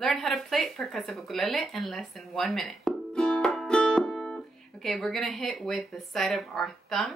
Learn how to play percussive ukulele in less than one minute. Okay, we're gonna hit with the side of our thumb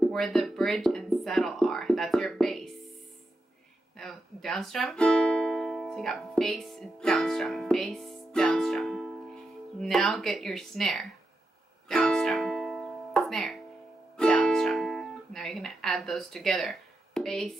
where the bridge and saddle are. That's your bass. Now, downstrum. So you got bass, downstrum, bass, downstrum. Now get your snare. Downstrum, snare, downstrum. Now you're gonna add those together. Bass,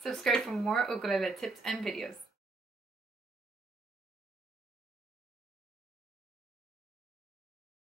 Subscribe for more ukulele tips and videos.